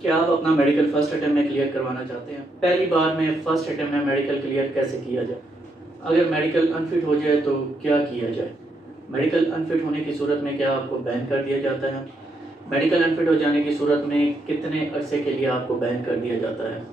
क्या आप अपना मेडिकल फ़र्स्ट अटैम्प्ट में क्लियर करवाना चाहते हैं? पहली बार में फ़र्स्ट अटैम्प्ट में मेडिकल क्लियर कैसे किया जाए? अगर मेडिकल अनफिट हो जाए तो क्या किया जाए? मेडिकल अनफिट होने की सूरत में क्या आपको बैन कर दिया जाता है? मेडिकल अनफिट हो जाने की सूरत में कितने अरसे के लिए आपको बैन कर दिया जाता है?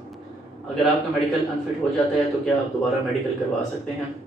अगर आपका मेडिकल अनफिट हो जाता है तो क्या आप दोबारा मेडिकल करवा सकते हैं?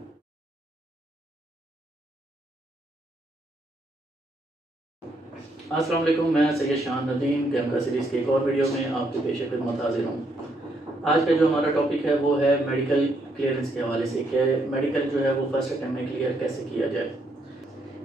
अस्सलाम वालेकुम, मैं सैयद शान नदीम, कैमरा सीरीज़ के एक और वीडियो में आपके पेशे खिदमत हाजिर हूँ। आज का जो हमारा टॉपिक है, वो है मेडिकल क्लियरेंस के हवाले से क्या मेडिकल जो है वो फ़र्स्ट अटैम्प में क्लियर कैसे किया जाए।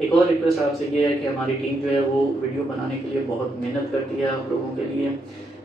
एक और रिक्वेस्ट आपसे ये है कि हमारी टीम जो है वो वीडियो बनाने के लिए बहुत मेहनत करती है आप लोगों के लिए।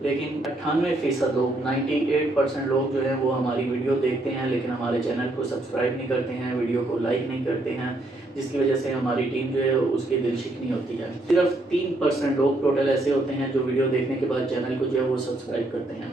लेकिन अट्ठानवे फ़ीसद लोग 98 परसेंट लोग जो हैं वो हमारी वीडियो देखते हैं, लेकिन हमारे चैनल को सब्सक्राइब नहीं करते हैं वीडियो को लाइक नहीं करते हैं, जिसकी वजह से हमारी टीम जो है उसकी दिल शिकनी होती है। सिर्फ़ तीन परसेंट लोग टोटल ऐसे होते हैं जो वीडियो देखने के बाद चैनल को जो है वो सब्सक्राइब करते हैं।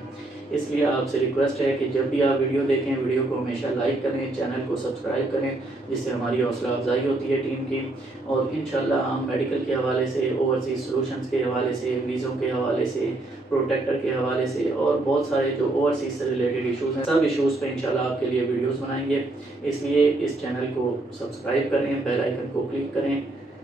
इसलिए आपसे रिक्वेस्ट है कि जब भी आप वीडियो देखें वीडियो को हमेशा लाइक करें चैनल को सब्सक्राइब करें, जिससे हमारी हौसला अफजाई होती है टीम की। और इन हम मेडिकल के हवाले से ओवरसीज सोलूशन के हवाले से वीज़ों के हवाले से प्रोटेक्टर के हवाले से और बहुत सारे जो ओवरसीज से रिलेटेड इशूज़ हैं, सब इशूज़ पे इंशाल्लाह आपके लिए वीडियोस बनाएँगे। इसलिए इस चैनल को सब्सक्राइब करें बेल आइकन को क्लिक करें,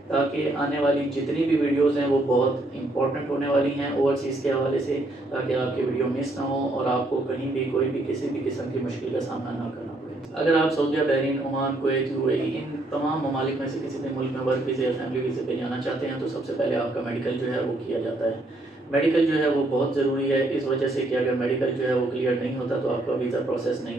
ताकि आने वाली जितनी भी वीडियोस हैं वो बहुत इंपॉर्टेंट होने वाली हैं ओवरसीज़ के हवाले से, ताकि आपकी वीडियो मिस ना हो और आपको कहीं भी, कोई भी किसी भी किस्म की मुश्किल का सामना ना करना अगर आप सऊदिया बहरीन, ओमान कोत यू इन तमाम ममालिक में से किसी भी मुल्क में वर्क वीज़े फैमिली वीज़े पे जाना चाहते हैं तो सबसे पहले आपका मेडिकल जो है वो किया जाता है। मेडिकल जो है वो बहुत ज़रूरी है, इस वजह से कि अगर मेडिकल जो है वो क्लियर नहीं होता तो आपका वीज़ा प्रोसेस नहीं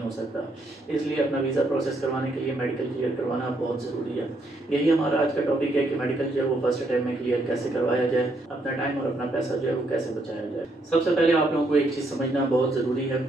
हो सकता। इसलिए अपना वीज़ा प्रोसेस करवाने के लिए मेडिकल क्लियर करवाना बहुत ज़रूरी है। यही हमारा आज का टॉपिक है कि मेडिकल जो है वो फ़र्स्ट अटैम्प में क्लियर कैसे करवाया जाए, अपना टाइम और अपना पैसा जो है वो कैसे बचाया जाए। सबसे पहले आप लोगों को एक चीज़ समझना बहुत ज़रूरी है।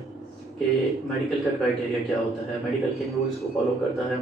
कि मेडिकल का क्राइटेरिया क्या होता है? मेडिकल किन रूल्स को फॉलो करता है।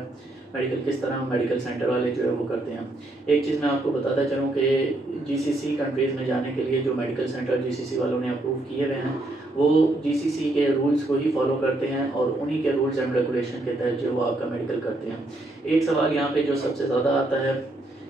मेडिकल किस तरह मेडिकल सेंटर वाले जो है वो करते हैं। एक चीज़ मैं आपको बताता चलूँ कि जीसीसी कंट्रीज़ में जाने के लिए जो मेडिकल सेंटर जीसीसी वालों ने अप्रूव किए हुए हैं, वो जीसीसी के रूल्स को ही फॉलो करते हैं और उन्हीं के रूल्स एंड रेगुलेशन के तहत जो वो आपका मेडिकल करते हैं। एक सवाल यहाँ पे जो सबसे ज़्यादा आता है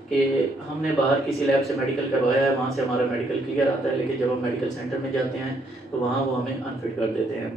कि हमने बाहर किसी लैब से मेडिकल करवाया है, वहाँ से हमारा मेडिकल क्लियर आता है, लेकिन जब हम मेडिकल सेंटर में जाते हैं तो वहाँ वो हमें अनफिट कर देते हैं।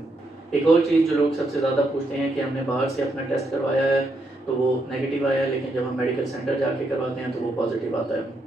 एक और चीज़ जो लोग सबसे ज़्यादा पूछते हैं कि हमने बाहर से अपना टेस्ट करवाया है तो वो नेगेटिव आया है, लेकिन जब हम मेडिकल सेंटर जाके करवाते हैं तो वो पॉजिटिव आता है।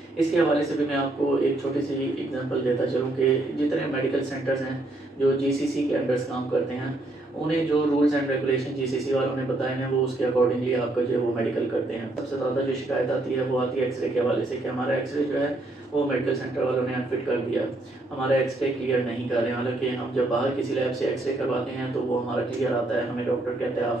इसके हवाले से भी मैं आपको एक छोटी सी एग्जांपल देता चलूँ कि जितने मेडिकल सेंटर्स हैं, जो जीसीसी के अंडर्स काम करते हैं उन्हें जो रूल्स एंड रेगुलेशन जीसीसी वालों ने बताए हैं, वो उसके अकॉर्डिंगली आपका जो है वो मेडिकल करते हैं। सबसे ज़्यादा जो शिकायत आती है, वो आती है एक्सरे के हवाले से कि हमारा एक्सरे जो है वो मेडिकल सेंटर वालों ने अनफिट कर दिया। हमारा एक्सरे क्लियर नहीं कर रहे हैं। हालाँकि हम जब बाहर किसी लैब से एक्सरे करवाते हैं तो वो हमारा क्लियर आता है। हमें डॉक्टर कहते हैं, आप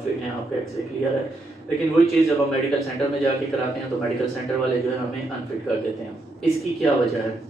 फिट हैं, आपका एक्सरे क्लियर है। लेकिन वही चीज़ जब हम मेडिकल सेंटर में जाके कराते हैं तो मेडिकल सेंटर वाले जो है हमें अनफिट कर देते हैं। इसकी क्या वजह है?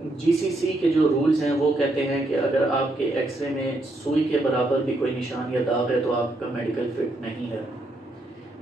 जीसीसी के जो रूल्स हैं, वो कहते हैं कि अगर आपके एक्सरे में सुई के बराबर भी कोई निशान या दाग है तो आपका मेडिकल फिट नहीं है।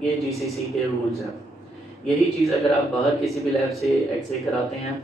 ये जीसीसी के रूल्स हैं। यही चीज़ अगर आप बाहर किसी भी लैब से एक्सरे कराते हैं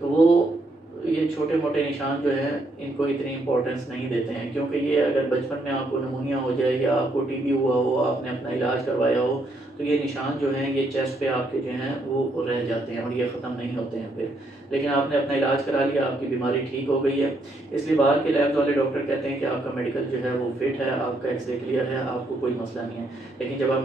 तो वो ये छोटे मोटे निशान जो हैं, इनको इतनी इंपॉर्टेंस नहीं देते हैं, क्योंकि ये अगर बचपन में आपको नमूनिया हो जाए या आपको टीबी हुआ हो, आपने अपना इलाज करवाया हो तो ये निशान जो हैं, ये चेस्ट पे आपके जो हैं, वो रह जाते हैं और ये ख़त्म नहीं होते हैं फिर। लेकिन आपने अपना इलाज करा लिया, आपकी बीमारी ठीक हो गई है। इसलिए बाहर के लैब वाले डॉक्टर कहते हैं कि आपका मेडिकल जो है, वो फिट है, आपका एक्सरे क्लियर है, आपको कोई मसला नहीं है। लेकिन जब आप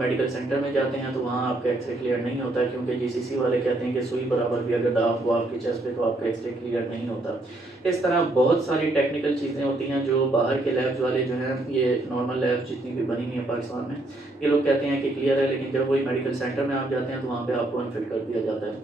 मेडिकल सेंटर में जाते हैं तो वहाँ आपका एक्सरे क्लियर नहीं होता, क्योंकि जी वाले कहते हैं कि सुई बराबर भी अगर दाग हुआ आपके चेस्ट पे तो आपका एक्सरे क्लियर नहीं होता। इस तरह बहुत सारी टेक्निकल चीज़ें होती हैं जो बाहर के लैब्स वाले जो हैं, ये नॉर्मल लैब्स जितनी भी बनी हुई है पाकिस्तान में, ये लोग कहते हैं कि क्लियर है, लेकिन जब वही मेडिकल सेंटर में आप जाते हैं तो वहाँ पे आपको अनफिट कर दिया जाता है।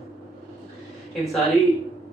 इन सारी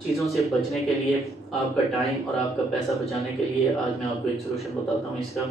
चीज़ों से बचने के लिए, आपका टाइम और आपका पैसा बचाने के लिए आज मैं आपको एक सोल्यूशन बताता हूँ इसका,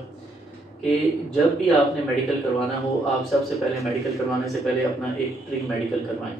कि जब भी आपने मेडिकल करवाना हो, आप सबसे पहले मेडिकल करवाने से पहले अपना एक प्री मेडिकल करवाएँ।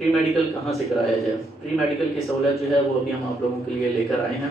प्री मेडिकल कहाँ से कराया जाए? प्री मेडिकल की सहूलत जो है वो अभी हम आप लोगों के लिए लेकर आए हैं।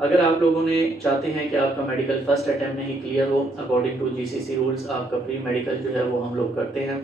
अगर आप लोगों ने चाहते हैं कि आपका मेडिकल फ़र्स्ट अटैम्प्ट में ही क्लियर हो अकॉर्डिंग टू जीसीसी रूल्स आपका प्री मेडिकल जो है वो हम लोग करते हैं।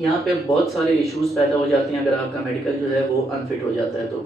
यहाँ पे बहुत सारे इश्यूज़ पैदा हो जाते हैं अगर आपका मेडिकल जो है वो अनफिट हो जाता है तो।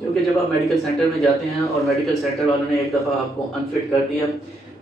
क्योंकि जब आप मेडिकल सेंटर में जाते हैं और मेडिकल सेंटर वालों ने एक दफ़ा आपको अनफिट कर दिया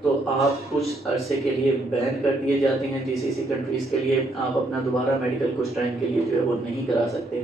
तो आप कुछ अरसे के लिए बैन कर दिए जाते हैं जीसीसी कंट्रीज़ के लिए आप अपना दोबारा मेडिकल कुछ टाइम के लिए जो है वो नहीं करा सकते।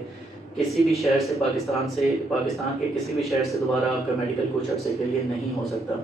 किसी भी शहर से पाकिस्तान से, पाकिस्तान के किसी भी शहर से दोबारा आपका मेडिकल कुछ अर्से के लिए नहीं हो सकता।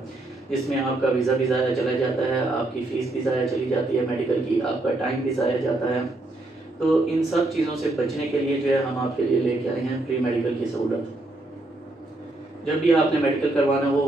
जिसमें आपका वीज़ा भी ज़ाया चला जाता है, आपकी फ़ीस भी ज़ाया चली जाती है मेडिकल की आपका टाइम भी ज़ाया जाता है। तो इन सब चीज़ों से बचने के लिए जो है हम आपके लिए लेके आए हैं प्री मेडिकल की सहूलत। जब भी आपने मेडिकल करवाना हो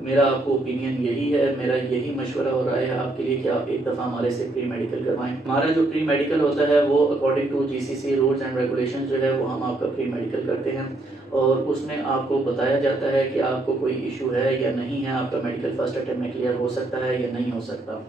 मेरा आपको ओपिनियन यही है, मेरा यही मशवरा हो रहा है आपके लिए कि आप एक दफ़ा हमारे से प्री मेडिकल करवाएँ। हमारा जो प्री मेडिकल होता है, वो according to GCC rules and regulation जो है, वो हम आपका प्री मेडिकल करते हैं। और उसमें आपको बताया जाता है कि आपको कोई इशू है या नहीं है, आपका मेडिकल फ़र्स्ट अटैम्प में क्लियर हो सकता है या नहीं हो सकता।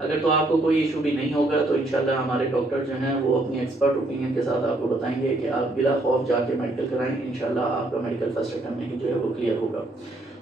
अगर तो आपको कोई इशू भी नहीं होगा तो इंशाल्लाह हमारे डॉक्टर जो हैं, वो अपनी एक्सपर्ट ओपिनियन के साथ आपको बताएँगे कि आप बिला खौफ जाके मेडिकल कराएँ। इंशाल्लाह आपका मेडिकल फ़र्स्ट अटैम्प में ही जो है, वो क्लियर होगा।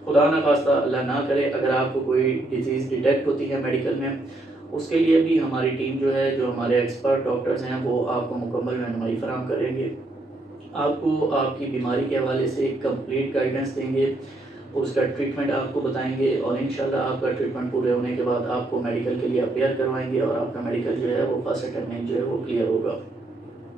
खुदा ना खास्ता, अल्लाह ना करे, अगर आपको कोई डिज़ीज़ डिटेक्ट होती है मेडिकल में, उसके लिए भी हमारी टीम जो है, जो हमारे एक्सपर्ट डॉक्टर्स हैं, वो आपको मुकम्मल रहनमाई फराम करेंगे। आपको आपकी बीमारी के हवाले से कंप्लीट गाइडेंस देंगे, उसका ट्रीटमेंट आपको बताएँगे, और इन आपका ट्रीटमेंट पूरे होने के बाद आपको मेडिकल के लिए अपेयर करवाएँगे, और आपका मेडिकल जो है, वो फ़र्स्ट में जो है, वो क्लियर होगा।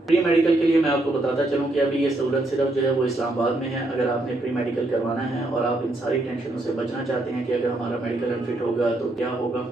प्री मेडिकल के लिए मैं आपको बताता चलूँ कि अभी ये सहूलत सिर्फ़ जो है वो इस्लामाबाद में है। अगर आपने प्री मेडिकल करवाना है और आप इन सारी टेंशनों से बचना चाहते हैं कि अगर हमारा मेडिकल अनफिट होगा तो क्या होगा?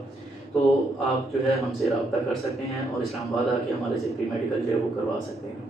तो आप जो है हमसे रबता कर सकते हैं और इस्लामाबाद आके हमारे से प्री मेडिकल जो है वो करवा सकते हैं।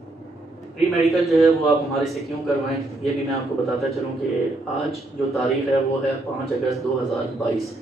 प्री मेडिकल जो है वो आप हमारे से क्यों करवाएँ? ये भी मैं आपको बताता चलूँ कि आज जो तारीख है वो है पाँच अगस्त 2022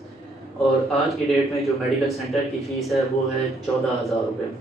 और आज की डेट में जो मेडिकल सेंटर की फ़ीस है वो है चौदह हज़ार रुपये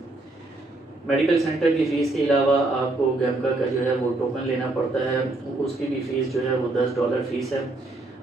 मेडिकल सेंटर की फ़ीस के अलावा आपको गैमका का जो है वो टोकन लेना पड़ता है। उसकी भी फ़ीस जो है वो दस डॉलर फ़ीस है।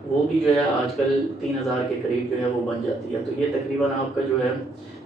वो भी जो है आजकल तीन हज़ार के करीब जो है वो बन जाती है। तो ये तकरीबन आपका जो है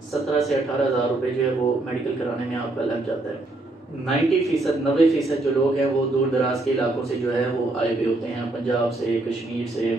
सत्रह से अठारह हज़ार रुपये जो है वो मेडिकल कराने में आपका लग जाता है। नाइन्टी फ़ीसद, नब्बे फ़ीसद जो लोग हैं वो दूर दराज के इलाकों से जो है वो आए हुए होते हैं। पंजाब से, कश्मीर से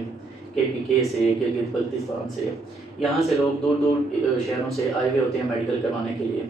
के पी के से गिलगित बल्तिस्तान से। यहाँ से लोग दूर दूर शहरों से आए हुए होते हैं मेडिकल करवाने के लिए।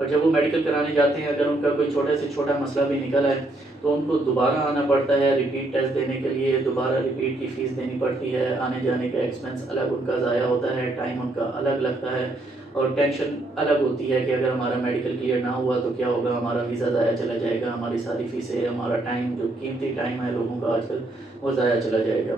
और जब वो मेडिकल कराने जाते हैं, अगर उनका कोई छोटा से छोटा मसला भी निकल है तो उनको दोबारा आना पड़ता है रिपीट टेस्ट देने के लिए, दोबारा रिपीट की फ़ीस देनी पड़ती है आने जाने का एक्सपेंस अलग उनका ज़ाया होता है टाइम उनका अलग लगता है, और टेंशन अलग होती है कि अगर हमारा मेडिकल क्लियर ना हुआ तो क्या होगा, हमारा वीज़ा ज़ाया चला जाएगा, हमारी सारी फीसें हमारा टाइम जो कीमती टाइम है लोगों का आजकल, वो ज़ाया चला जाएगा।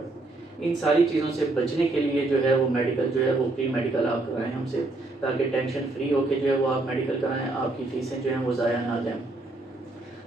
इन सारी चीज़ों से बचने के लिए जो है वो मेडिकल जो है वो प्री मेडिकल आप कराएँ हमसे, ताकि टेंशन फ्री होके जो है वो आप मेडिकल कराएँ, आपकी फ़ीसें जो हैं वो ज़ाया ना जाएँ।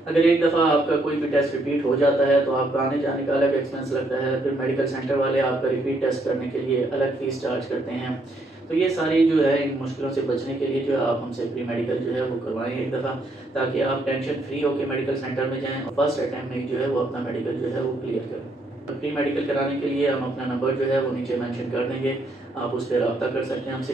अगर एक दफ़ा आपका कोई भी टेस्ट रिपीट हो जाता है तो आपका आने जाने का अलग एक्सपेंस लगता है, फिर मेडिकल सेंटर वाले आपका रिपीट टेस्ट करने के लिए अलग फ़ीस चार्ज करते हैं। तो ये सारी जो है इन मुश्किलों से बचने के लिए जो है आप हमसे प्री मेडिकल जो है वो करवाएँ एक दफ़ा, ताकि आप टेंशन फ्री होकर मेडिकल सेंटर में जाएँ और फ़र्स्ट अटैम्प में जो है वो अपना मेडिकल जो है वो क्लियर करें। प्री मेडिकल कराने के लिए हम अपना नंबर जो है वो नीचे मेंशन कर देंगे। आप उस पर रब्ता कर सकते हैं, हमसे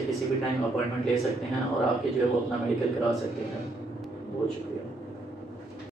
किसी भी टाइम अपॉइंटमेंट ले सकते हैं और आपके जो है वो अपना मेडिकल करा सकते हैं। बहुत शुक्रिया।